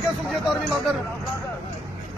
వీళ్ళు అందరూ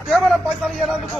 కేవలం పైసలు ఇవ్వనందుకు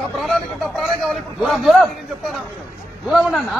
నా ప్రాణానికి నా ప్రాణం కావాలి ఇప్పుడు. నేను చెప్తానా? దూరం ఉండన్నా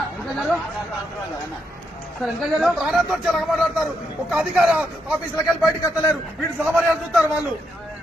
ప్రాణంతో చాలా మాట్లాడతారు ఒక అధికారి ఆఫీసులకు వెళ్ళి బయటకు ఎత్తలేరు. వీడు సామాన్యాలు చూస్తారు వాళ్ళు.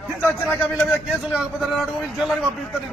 హింస వచ్చినాక వీళ్ళ మీద కేసులు కాకపోతే వీళ్ళు జైల్లోకి పంపిస్తారు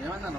నేను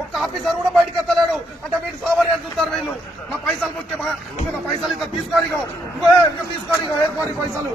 ఒక్క ఆఫీసర్ కూడా బయటకు ఎత్తలేడు అంటే వీళ్ళు సామాన్యాలు చూస్తారు వీళ్ళు నా పైసలు ముఖ్యమా ఇదిగో నా పైసలు ఇంత తీసుకోని ఇంకా తీసుకోని ఏరుకోని పైసలు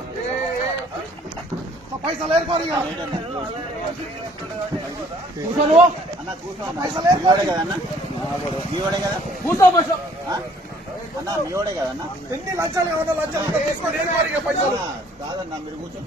నా పైసలు అన్న పైసలు కదా అన్న మీవాడే కదా కూర్చో ఫస్ట్ ఆ? అన్న మీవాడే కదా అన్న ఎన్ని లంచాలు కావాలో లంచాలు తీసుకొని పైసలు అన్న, కాదన్న మీరు కూర్చో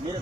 మీరు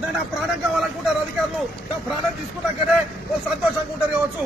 అంటే నా ప్రాణం కావాలనుకుంటారు అధికారులు. నా ప్రాణం తీసుకున్నాకనే ఓ సంతోషంగా ఉంటారు కావచ్చు.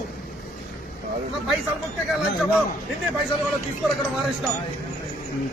పైసలు ముఖ్యంగా లంచము ఇన్ని పైసలు కూడా తీసుకొని అక్కడ మారేసిన.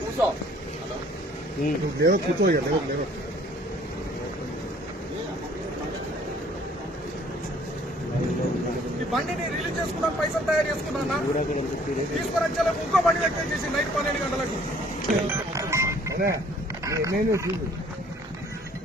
కూర్చో. లేవు కూర్చో ఇక లేవు లేవు. ఈ బండిని రిలీజ్ చేసుకున్నాను పైసలు తయారు చేసుకున్నా వచ్చేలా ఇంకో బండి దగ్గర చేసి నైట్ పన్నెండు గంటలకు.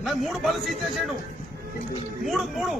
నా మూడు బలు సీజ్ చేసాడు మూడు మూడు.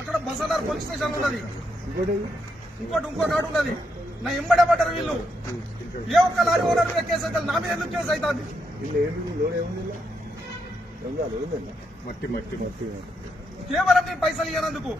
అక్కడ బసాదార్ పోలీస్ స్టేషన్ ఉన్నది. ఇంకోటి ఇంకో కాడు ఉన్నది. నా ఎంబడే పడ్డారు వీళ్ళు. ఏ ఒక్క లారీ ఓనర్ మీద కేసు అయితే నా మీద ఎందుకు కేసు అవుతుంది? మట్టి మట్టి మట్టి. కేవలం నేను పైసలు ఇవ్వనందుకు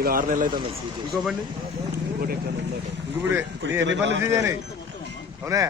ఇలా ఆరు నెలలు అవుతుంది సీజన్. ఇంకో బండి? ఇంకోటి ఇప్పుడు ఇప్పుడు ఎన్ని సీజన్. అయినాయి అవునా ఏ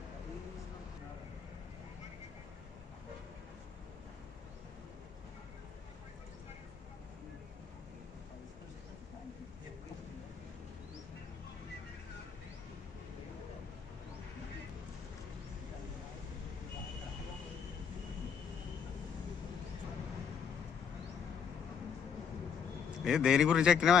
దేని గురించి ఎక్కినావా?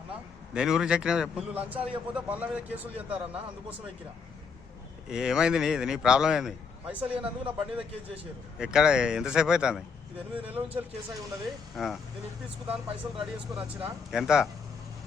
అన్నా? దేని గురించి ఎక్కినావా చెప్పు. వీళ్ళు లంచాలు ఇవ్వకపోతే బల్ల మీద కేసులు చేస్తారన్న అందుకోసం ఎక్కిన. ఏమైంది నీ నీ ప్రాబ్లం ఏంది? పైసలు ఇవ్వనందుకు నా బండి మీద కేసు చేశారు. ఎక్కడ ఎంతసేపు అవుతుంది ఇది ఎనిమిది నెలల నుంచి కేసు అయి ఉన్నది. ఆ, నేను పైసలు రెడీ చేసుకుని వచ్చిన. ఎంత?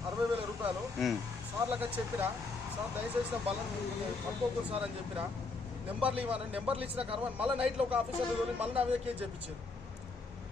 అరవై వేల రూపాయలు. ఉమ్, సార్లకు చెప్పిన. సార్ దయచేసి నా బలం సార్ అని చెప్పిన. నెంబర్లు ఇవ్వను. నెంబర్లు ఇచ్చిన కరవని మళ్ళీ నైట్లో ఒక ఆఫీసర్ మళ్ళీ నా మీద కేసు చెప్పించారు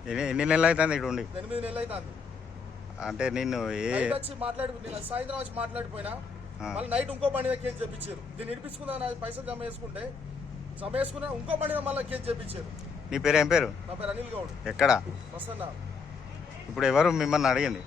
ఎన్ని ఎన్ని నెలలు అవుతుంది ఇటు ఉండి ఎనిమిది నెలలు అవుతుంది అంటే నిన్ను ఏ వచ్చి మాట్లాడి నేను సాయంత్రం వచ్చి మాట్లాడిపోయినా. మళ్ళీ నైట్ ఇంకో బండి కేసు చెప్పించారు దీన్ని ఇడిపించుకుందా నా పైసలు జమ చేసుకుంటే జమ చేసుకున్నా ఇంకో బండి మళ్ళీ కేసు చెప్పించారు నీ పేరు ఏం పేరు? నా పేరు అనిల్ గౌడ్. ఎక్కడ? వస్తున్నా. ఇప్పుడు ఎవరు మిమ్మల్ని అడిగింది?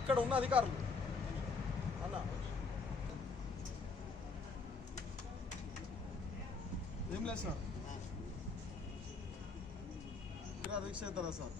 ఇక్కడ ఉన్న అధికారులు. అన్న. ఏం లేదు సార్. అది చేస్తారా సార్?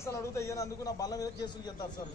పైసలు అడిగితే ఇయ్యనందుకు నా బల్ల మీద కేసులు చేస్తారు సార్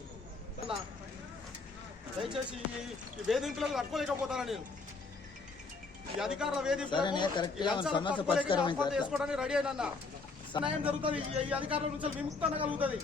దయచేసి ఈ- వేధింపులను తట్టుకోలేకపోతానా నేను? ఈ అధికారుల. వేదింపులకు రెడీ అయినా. సహాయం జరుగుతుంది. ఈ- అధికారుల నుంచి విముక్తంగా కలుగుతుంది.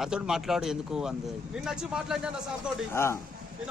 అతడు మాట్లాడు ఎందుకు అంది? నిన్న వచ్చి మాట్లాడినా సార్ తోటి?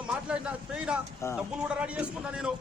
మాట్లాడినా పోయినా ఆ. డబ్బులు కూడా రెడీ చేసుకున్నా నేను.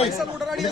పైసలు కూడా రెడీ.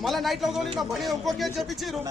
మళ్ళీ నైట్లో నా పని ఇంకో కేసు చెప్పించారు